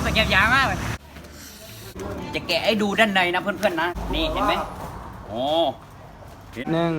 รับไปแกะยางมากเลยจะแกะให้ดูด้านในนะเพื่อนๆนะ นี่เห็นไหมโอ้หนึ่ง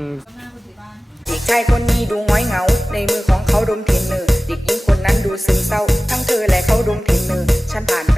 เด็กชายคนนี้ดูง้อยเหงา ในมือของเขาดมเทรนเนอร์เด็กหญิงคนนั้นดูซึมเศร้า ทั้งเธอและเขาดมเทรนเนอร์ฉันผ่านไป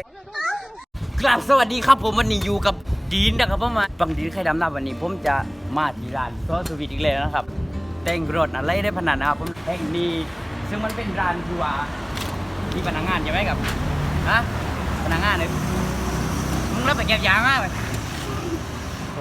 กราบสวัสดีครับผมวันนี้อยู่กับดีนนะครับผมมาบังดีนไข่ดำหน้าวันนี้ผมจะมาที่ร้านซอสสวีทอีกแล้วนะครับ แต่งรถอะไรได้พนันนะครับผมแห่งนี้ซึ่งมันเป็นร้านที่ว่ามีพนักงานใช่ไหมครับฮะพนัก งานเลยมึงรับไปแกะยางมากเลย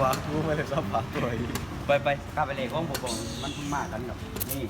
วางกูไม่ได้ชอบปากตัวอีกไปไปกลับไปเลยของผมผมมันเพิ่งมากันครับนี่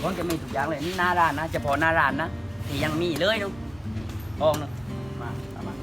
ผมจะมีทุกอย่างเลยนี่หน้าร้านนะเฉพาะหน้าร้านนะที่ยังมีเลยดูห้องนึงมาเอามา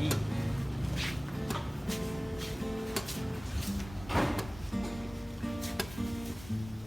นี่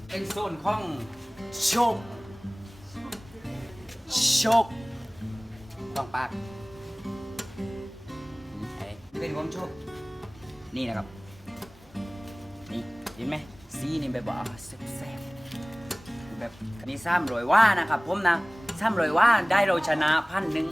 เป็นโซนของโชคโชค ต้องปากนี่เป็นของโชคนี่นะครับ นี่เห็นไหมสีนี่แบบว่าแซ่บๆแบบนี่ซ้ำรอยว่านะครับ ผมนะซ้ำรอยว่าได้เราชนะพันหนึ่ง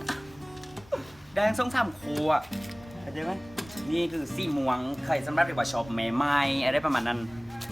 แดงสองสามครัวเข้าใจไหมนี่คือสีม่วงใครสำหรับเรียกว่าชอบแม่ไม้อะไรประมาณนั้น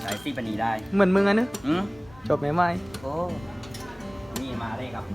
ใช้สีปานนีได้เหมือนมึงอะเนอะอืมจบไหมไม่โอ้ นี่มาเลยครับ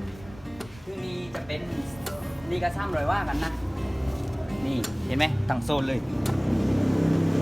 คือนี่จะเป็น นี่ก็ซ้ำรอยว่ากันนะ นี่เห็นไหมตั้งโซนเลย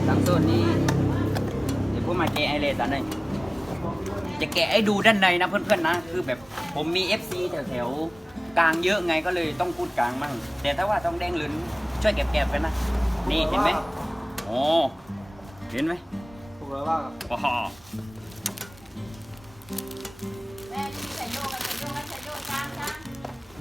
ตั้งโซนนี้เดี๋ยวผมมาแกะไอเลตอนนี้จะแกะให้ดูด้านในนะเพื่อนๆนะ คือแบบผมมี FC แถวๆกลางเยอะไงก็เลยต้องพูดกลางมั่งแต่ถ้าว่าต้องแดงหลืนช่วยเก็บๆกันนะ นี่เห็นไหมโอ้เห็นไหมถูกแล้วว่าว้า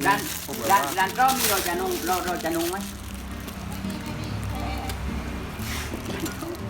ร้านร้านร้านก็มีโรจานุงโรโรจานุงไหม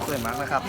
สวยมากนะครับ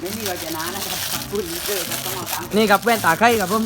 ไม่มีโรจานานะครับคุณเจอครับต้องเอาตามนี่ครับแว่นตาไข่ครับผม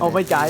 เอาไปจ่าย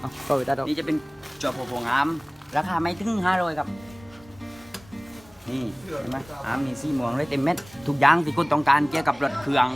เอาก็ไปตัดออกนี่จะเป็นจอบโผงอามราคาไม่ถึงห้าร้อยครับ นี่เห็นไหมอามมีสีม่วงเลยเต็มเม็ดทุกอย่างที่คุณต้องการเกี่ยวกับรถเครื่อง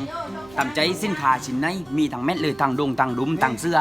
ตามใจสินค้าชิ้นไหนมีทั้งเม็ดเลยทั้งดงทั้งดุมทั้งเสื้อ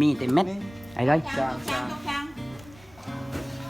มีเต็มเม็ดไอ้เลยจ้างจ้างทุกช้าง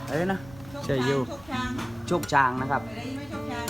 ไอ้เลยนะใช่อยู่ทุกช้างโชคจางนะครับไปได้ไม่ทุกช้าง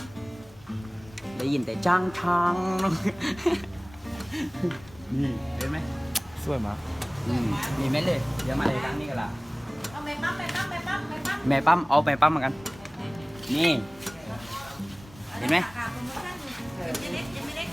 ได้ยินแต่จ้างทางนี่เห็นไหมสวยมากอืมมีเม็ดเลย เดี๋ยวมาเลยครั้งนี้กันละเอาไปปั๊มไปปั๊มไปปั๊มไปปั๊มแม่ปั๊มเอาไปปั๊มเหมือนกัน นี่ เห็นไหมขาโปรโมชั่นยังไม่เล็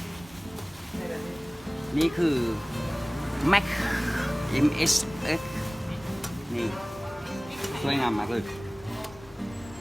ก ยังไม่เล็กนี่คือ Mac MS X นี่สวยงามมากเลย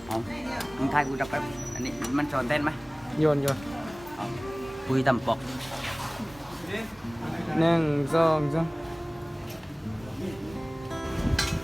เอามึงทายกูจับแป๊บอันนี้มันสอนเต้นไหมโยนโยนเอาคุยตำปอกหนึ่งสองสาม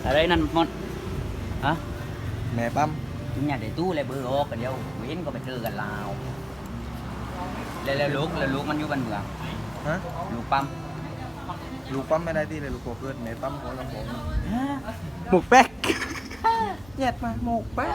อะไรนั่นหมดฮะแม่ปั๊มมึงอยากได้ตู้เลยเบอร์ออกกันเดียวเว้นก็ไปเจอกันลาวแล้วแล้วลูกแล้วลูกมันอยู่บ้านเมืองฮะลูกปั๊ม ลูกปั๊มไม่ได้ที่เลยลูกโคเกิดแม่ปั๊มของลำโพงหมวกแป๊กเหยียดมาหมกแป๊ะ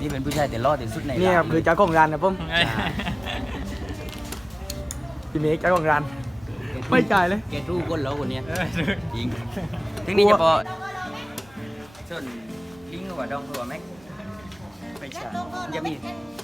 นี่เป็นผู้ชายแต่รอดที่สุดในนี่ครับานคือเจ้าของร้านนะผมพี่เมฆเจ้าของร้าน ไม่จ่ายเลยแกรู้ก้นแล้วคนเนี้ยจริงทีนี้จะพอส่วนลิงก์กับดองตัวแม็กไม่ใช่จะมี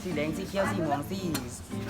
สีแดงสีเขียวสีม่วงสี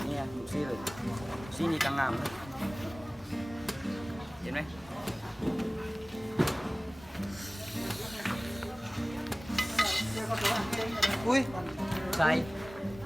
เนี่ยสีเลยสีนี้ต่างงามเลยเห็ นไหมอุ้ยใส่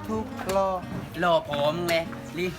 ทุกรอหล่อผมเลยลิง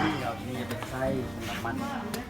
นี่เรานี่จะเป็นไส้น้ำมัน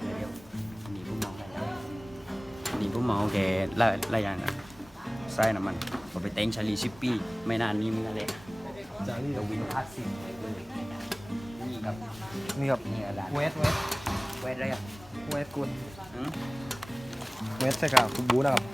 เดี๋ยวๆนี่ผมมองอะไรแล้วนี่ผมมองแกละละอย่างอะไส้น้ำมันพอไปเต็งชาลีชิปปี้ ไม่นานนี้มึงอะไรจานี่เดวินคลาสสิกนี่ ครับนี่ครับนี่อะไรเวทเวทเวทอะไรอะเวทกุลอืมเวทใช่ครับคุณบูนะครับ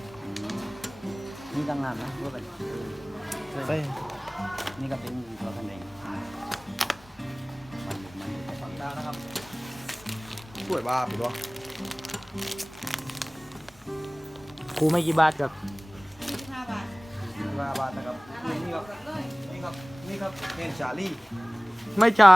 นี่ตั้งงานนะว่าเป็นใช่นี่ก็เป็นตัวคะแนนมันดูมันดูฟังดาวนะครับสวยบ้าปิดวะครูไม่กี่บาทครับห้าบาทมาบาทนะครับนี่ครับนี่ครับนี่ครับเมนชาลี่ไม่จ่า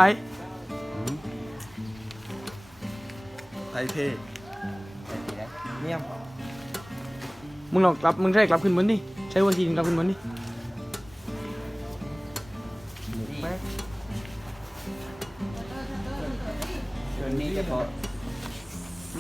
ไทยเทแต่ทีได้เมี่ยมมึงลองกลับมึงใช้กลับขึ้นบนดิใช้หัวทีนึงกลับขึ้นบนดิแม่ส่วนนี้จะพอ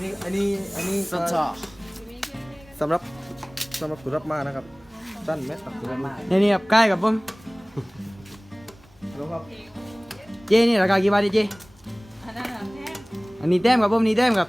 นี่อันนี้อันนี้สดสอสำหรับสำหรับตัวรับมานะครับสั้นไหมตัดตัวรับมานี่นี่ครับใกล้กับผมแล้วครับเจนี่ราคากี่บาทดิเจ อันนี้แต้มกับผมนี่แต้มกับ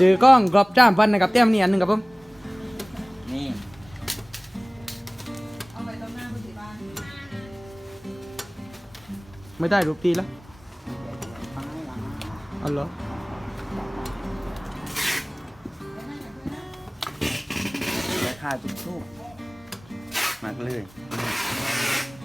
จือกล้องกรอบจ้ามพันนะครับแต้มนี่อันหนึ่งกับผมนี่เอาไปตรงหน้าคุณสิบ้านไม่ได้รูปตีแล้วเอ๋อเหรอราคาจุกทุกมากเลย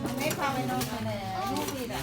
มันไม่ความเป็นน้องกันเลยลูกผิดอะ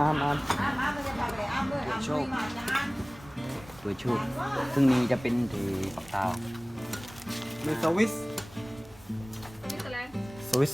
อามอามอ้ามอ้ามมันจะพาไปอ้ามด้วยอ้ามด้วยมาจะอ้ามเปิดชุดซึ่งนี้จะเป็นทีปักเตามีสวิสนี่แสดงสวิส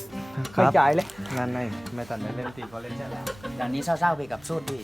ไม่จ่ายเลยงานในไม่ตัดเล่นตีก็เล่นใช่แล้วดังนี้เศร้าๆไปกับสูตรพี่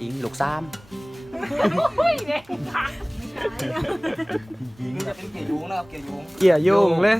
อิงลูกซ้นี่จะเป็นเกียร์ยุงนะครับเกียร์ยุงเกี่ยโยงเลย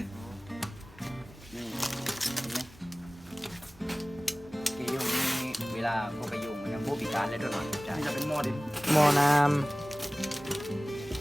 ลาพวกไปยุ่งมันยังผู้พิการได้ด้วยหน่อยใช่นี่จะเป็นหมอดินมอนาม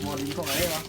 หมอดินของอะไรวะ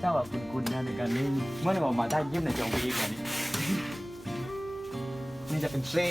เจ้าแบบคุณๆนะในการนี้เมื่อเรามาได้ยิ้มในจงปีกว่านี้นี่จะเป็นเซ่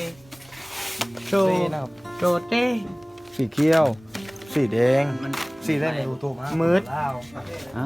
โชว์เซ่นะครับโชว์เต้สีเขียว สีแดง มันสีแดงไม่รู้ตัวมากมืดลาวฮะ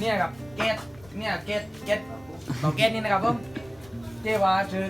เนี่ยครับเกตเนี่ยเกตเกตต่อเกตนี่นะครับผมเจว่าชื่อ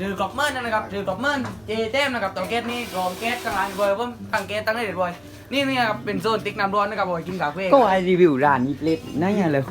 ชื่อกรอบเมินนะครับชื่อกรอบเมินเจเต้มนะครับต่อเกตนี่กรอบเกตต่างหากบ่อยผมตั้งเกตตั้งได้เด็ดบ่อยนี่เนี่ยครับเป็นโซนติ๊กน้ำร้อนนะครับบ่อยกินกาแฟก็ไอรีวิวร้านนี้เล็ดนั่นไงเลย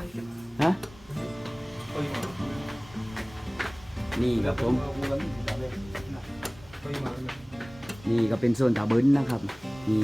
ฮะนี่ครับผมนี่ก็เป็นโซนตาเบิ้ลนะครับนี่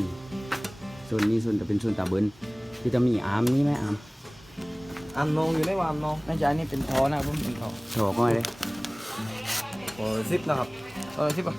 โซนนี้โซนจะเป็นโซนตาเบิ้ลที่จะมีอาร์มนี่ไหมอาร์มอันนองอยู่ในวามนองน่าจะอันนี้เป็นทอนะครับผมเป็นทอโถก็เลยโอ้ซิปนะครับตัวละสิบอะ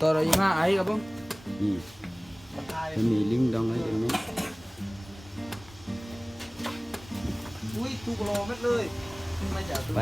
ตัวละยี่ห้าไอ้ครับผมนี่จะมีลิงก์ดองไว้ตรงนี้อุ้ยถูกโลเม็ดเลยไม่จะไป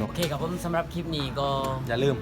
โอเคครับผมสำหรับคลิปนี้ก็อย่าลืม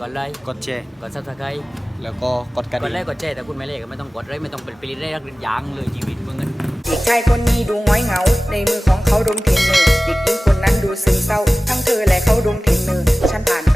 กดไลค์กดแชร์กดซับสไครต์แล้วก็กดกระกดไลดิ่งค์กดแชร์แต่คุณไม่เล่ก็ไม่ต้องกดไลค์ไม่ต้องเป็นไปเรื่อยๆยางเลยชีวิตมึงกันเด็กชายคนนี้ดูง้อยเหงา ในมือของเขาดมเทรนเนอร์เด็กหญิงคนนั้นดูซึมเศร้า ทั้งเธอและเขาดมเทรนเนอร์ฉันผ่าน